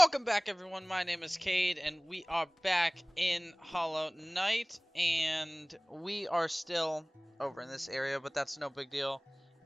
Welcome back, everyone. My name is Kayde, and we are back in Hollow Knight, and we are still over in this area, but that's no big deal.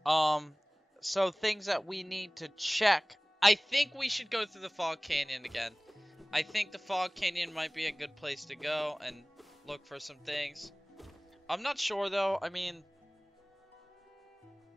Um, so things that we need to check. I think we should go through the Fog Canyon again. I think the Fog Canyon might be a good place to go and look for some things. I'm not sure, though. I mean,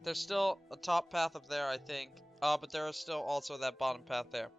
there's still a top path up there, I think. Uh, but there is still also that bottom path there.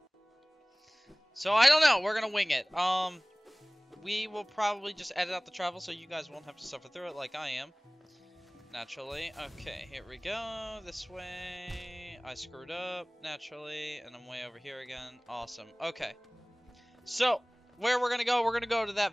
So I don't know. We're gonna wing it. Um, we will probably just edit out the travel so you guys won't have to suffer through it like I am. Naturally. Okay, here we go. This way. I screwed up naturally, and I'm way over here again. Awesome. Okay. So where we're gonna go? We're gonna go to that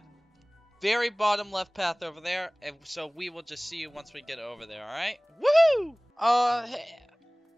very bottom left path over there, and so we will just see you once we get over there. All right? Woohoo! Uh. Hey.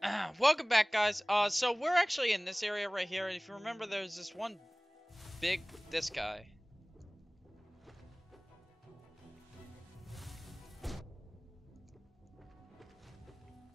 welcome back, guys. Uh, so we're actually in this area right here. If you remember, there's this one big, this guy.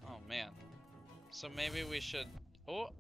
Oh, man. So maybe we should, oh,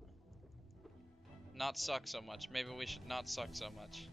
not suck so much. Maybe we should not suck so much.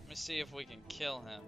Let me see if we can kill him.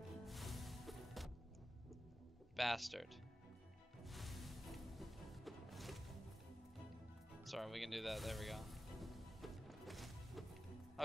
Bastard. Sorry, we can do that. There we go.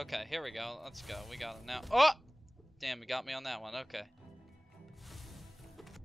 Okay, here we go. Let's go. We got him now. Oh! Damn, he got me on that one. Okay.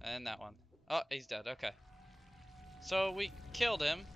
And that one. Oh, he's dead. Okay. So, we killed him.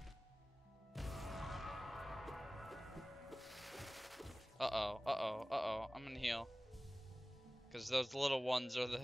Uh-oh. Uh-oh. Uh-oh. I'm gonna heal. Because those little ones are the...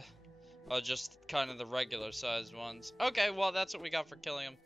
Are just kind of the regular sized ones. Okay, well, that's what we got for killing him.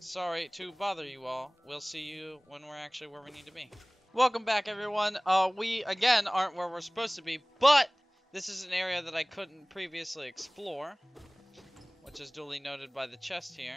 Sorry to bother you all. We'll see you when we're actually where we need to be. Welcome back, everyone. Uh, we, again, aren't where we're supposed to be, but this is an area that I couldn't previously explore, which is duly noted by the chest here,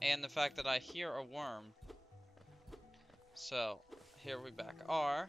and the fact that I hear a worm. So, here we back are.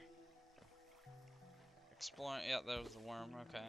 Exploring, yeah, there was the worm, okay.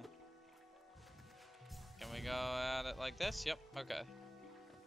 Can we go at it like this? Yep, okay.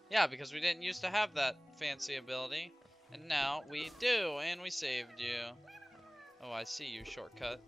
Yeah, because we didn't used to have that fancy ability. And now we do, and we saved you. Oh, I see you, shortcut.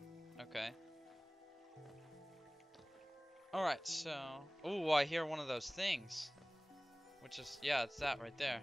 Okay. Alright, so... Oh, I hear one of those things. Which is, yeah, it's that right there.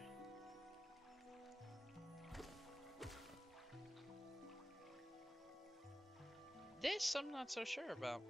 This I'm not so sure about.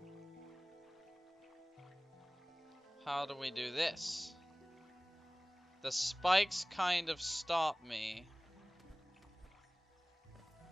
How do we do this? The spikes kind of stop me.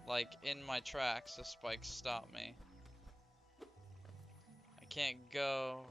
Like, in my tracks, the spikes stop me. I can't go...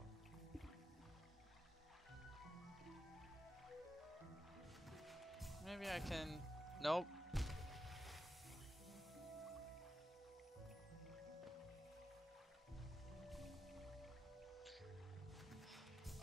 Maybe I can... Nope.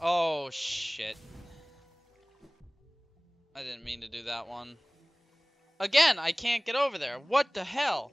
Oh, shit. I didn't mean to do that one. Again, I can't get over there. What the hell?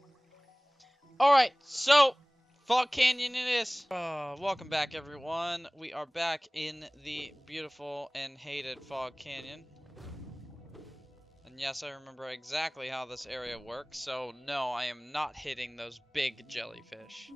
Alright, so, Fog Canyon it is. Uh, welcome back, everyone. We are back in the beautiful and hated Fog Canyon. And yes, I remember exactly how this area works, so no, I am not hitting those big jellyfish.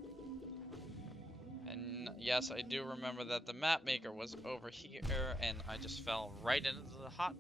And yes, I do remember that the map maker was over here, and I just fell right into the hot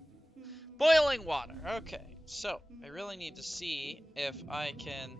Boiling water. Okay, so I really need to see if I can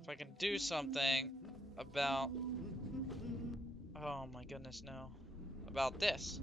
if I can do something about Oh my goodness, no. About this.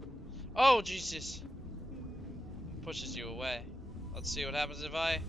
Oh Jesus. Pushes you away. Let's see what happens if I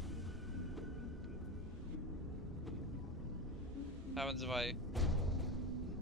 happens if I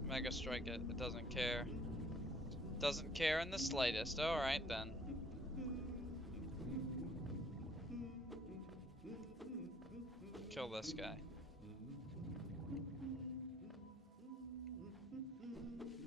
mega strike it. It doesn't care. Doesn't care in the slightest. Alright then. Kill this guy.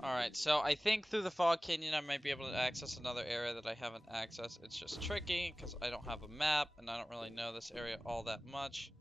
Alright, so I think through the Fog Canyon I might be able to access another area that I haven't accessed. It's just tricky because I don't have a map and I don't really know this area all that much.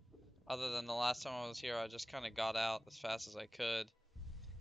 Other than the last time I was here, I just kind of got out as fast as I could.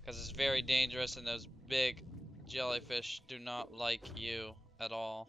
Because it's very dangerous and those big jellyfish do not like you at all.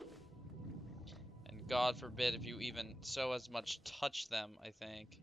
And God forbid if you even so as much touch them, I think.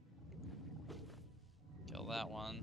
Kill that one.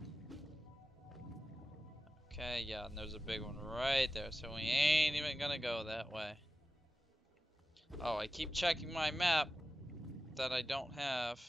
Okay, yeah, and there's a big one right there, so we ain't even gonna go that way. Oh, I keep checking my map that I don't have.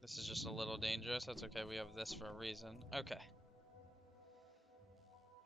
This is just a little dangerous. That's okay, we have this for a reason. Okay.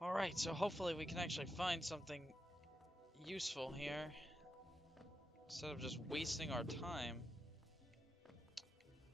Alright, so hopefully we can actually find something useful here. Instead of just wasting our time.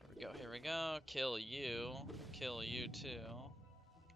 Here we go, here we go. Kill you. Kill you too.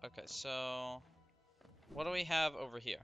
Okay, so... What do we have over here?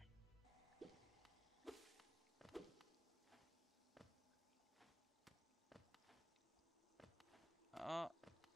Uh,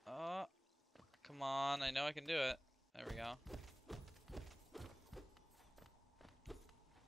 uh, come on, I know I can do it. There we go.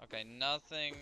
Okay, nothing...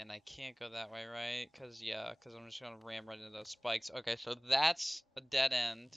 And I can't go that way, right? Because, yeah, because I'm just going to ram right into those spikes. Okay, so that's a dead end.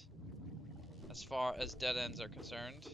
As far as dead ends are concerned.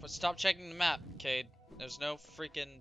But stop checking the map, Kayde. There's no freaking...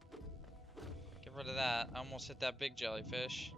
Get rid of that. I almost hit that big jellyfish.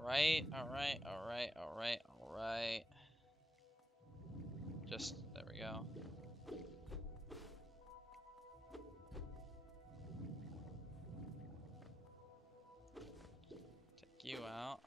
Alright, alright, alright, alright, alright. Just, there we go. Out.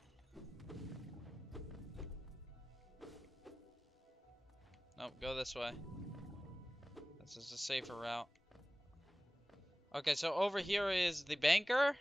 Nope, go this way. This is a safer route. Okay, so over here is the banker.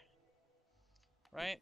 Right?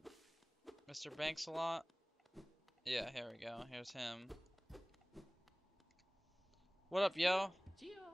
Mr. Banks a lot. Yeah, here we go. Here's him. What up, yo?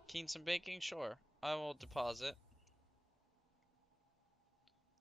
Keen some baking? Sure. I will deposit.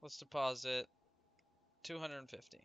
Let's deposit 250.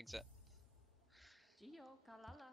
Exit.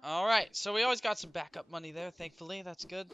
Alright, so we always got some backup money there, thankfully. That's good.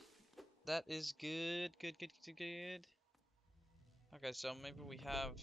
That is good, good, good, good, good. Okay, so maybe we have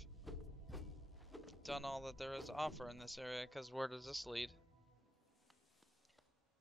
done all that there is to offer in this area, because where does this lead?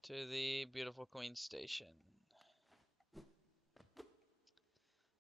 To the beautiful Queen Station.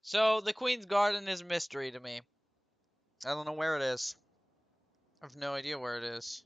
So, the Queen's Garden is a mystery to me. I don't know where it is. I have no idea where it is.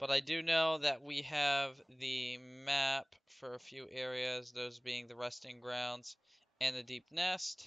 But I do know that we have the map for a few areas, those being the resting grounds and the deep nest.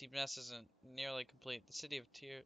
Deep nest isn't nearly complete. The city of Tears.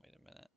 Wait a minute.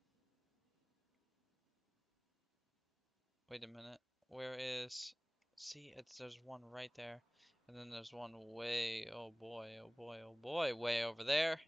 Wait a minute. Where is... See, it's there's one right there. And then there's one way, oh boy, oh boy, oh boy, way over there.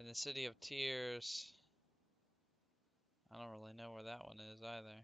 In the city of tears. I don't really know where that one is either.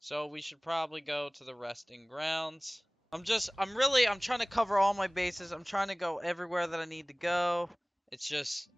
So we should probably go to the resting grounds. I'm just, I'm really, I'm trying to cover all my bases. I'm trying to go everywhere that I need to go. It's just,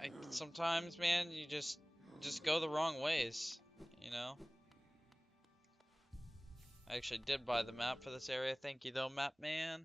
I, sometimes, man, you just, just go the wrong ways, you know? I actually did buy the map for this area. Thank you, though, map man.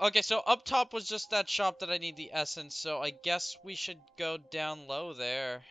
Okay, so up top was just that shop that I need the essence, so I guess we should go down low there.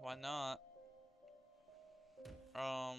Why not? Um,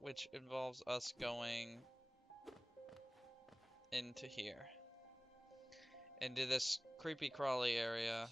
which involves us going into here. Into this creepy crawly area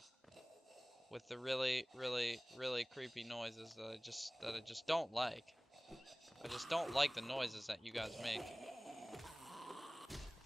with the really, really, really creepy noises that I just that I just don't like. I just don't like the noises that you guys make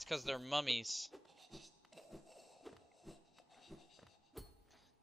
because they're mummies.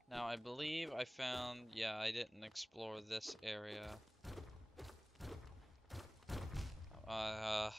Now, I believe I found... Yeah, I didn't explore this area. Uh,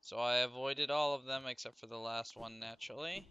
so I avoided all of them except for the last one, naturally.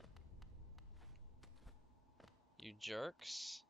You jerks.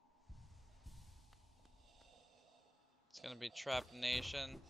It's gonna be Trap Nation.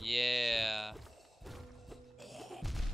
Yeah.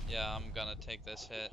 Yeah, I'm gonna take this hit.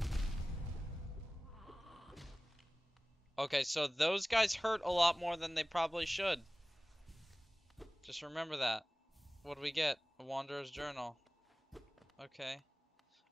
Okay, so those guys hurt a lot more than they probably should. Just remember that. What do we get? A Wanderer's Journal. Okay.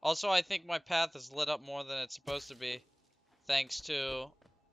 Also, I think my path is lit up more than it's supposed to be. Thanks to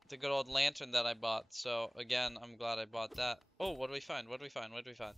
the good old lantern that I bought. So again, I'm glad I bought that. Oh, what do we find? What do we find? What do we find?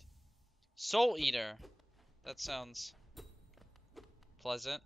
Soul Eater. That sounds pleasant.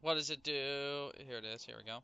What does it do? Here it is. Here we go.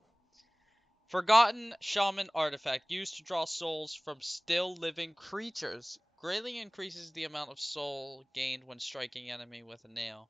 Forgotten Shaman artifact used to draw souls from still living creatures. Greatly increases the amount of soul gained when striking enemy with a nail.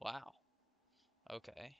Wow. Okay.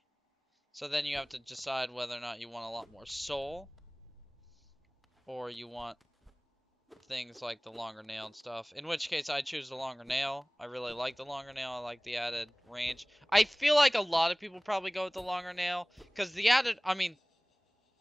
So then you have to decide whether or not you want a lot more soul. Or you want things like the longer nail and stuff. In which case, I choose the longer nail. I really like the longer nail. I like the added range. I feel like a lot of people probably go with the longer nail. Because the added, I mean,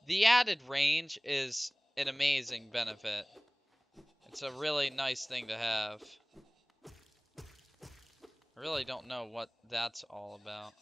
the added range is an amazing benefit. It's a really nice thing to have. I really don't know what that's all about.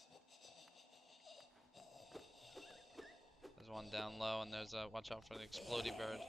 There's one down low, and there's a watch out for the explodey bird.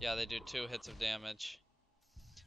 Yeah, they do two hits of damage.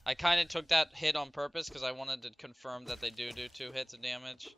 I kind of took that hit on purpose because I wanted to confirm that they do do two hits of damage.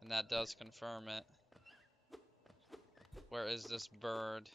And that does confirm it. Where is this bird?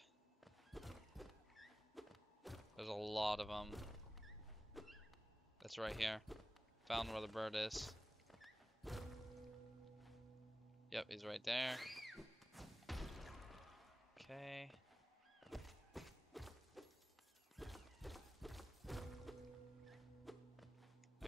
There's a lot of them. That's right here. Found where the bird is. Yep, he's right there. Okay.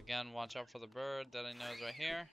Again, watch out for the bird that I know is right here.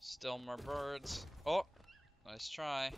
Still more birds. Oh, nice try.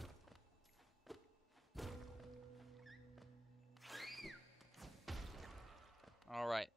Alright.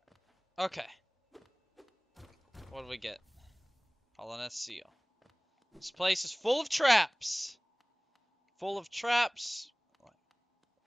Okay. What do we get? Hallownest seal. This place is full of traps. Full of traps.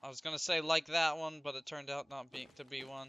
I was gonna say like that one, but it turned out not being to be one.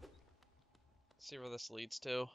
Let's see where this leads to.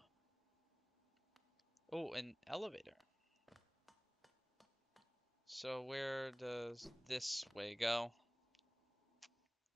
Oh, an elevator. So where does this way go?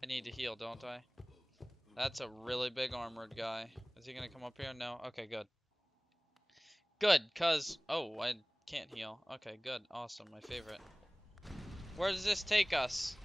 I need to heal, don't I? That's a really big armored guy. Is he gonna come up here? No? Okay, good. Good, cause... Oh, I can't heal. Okay, good. Awesome, my favorite. Where does this take us?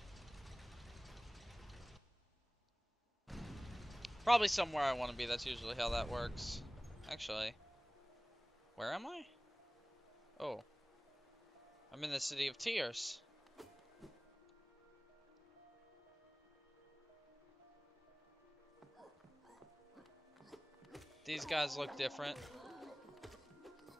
Probably somewhere I want to be. That's usually how that works. Actually. Where am I? Oh. I'm in the City of Tears. These guys look different.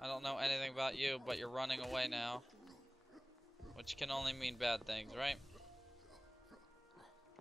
I don't know anything about you, but you're running away now. Which can only mean bad things, right?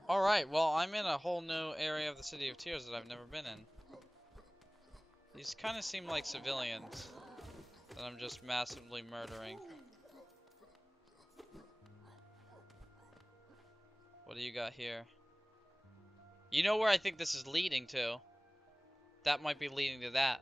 Alright, well, I'm in a whole new area of the City of Tears that I've never been in. These kind of seem like civilians that I'm just massively murdering. What do you got here? You know where I think this is leading to? That might be leading to that.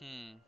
Hmm.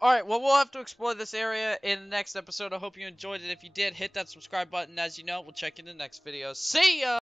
Alright, well, we'll have to explore this area in the next episode. I hope you enjoyed it. If you did, hit that subscribe button. As you know, we'll check in the next video. See ya!